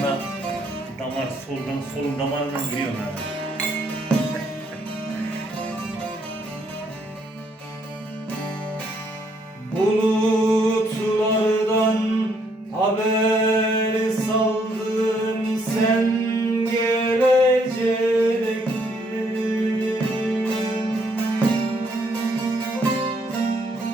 anda damar soldan solun damarından giriyorum yani. Bulur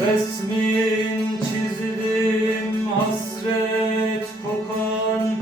Resmin çizdim hasret kokan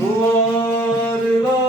duvarlarına.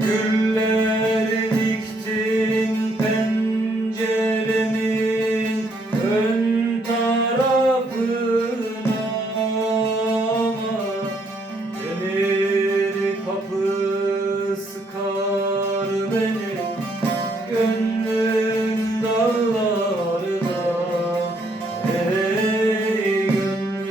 Gül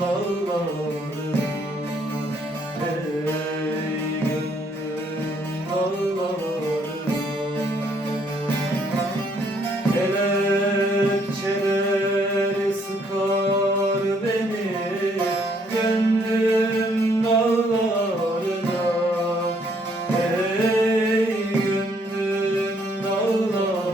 dağları hey.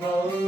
Rainbow.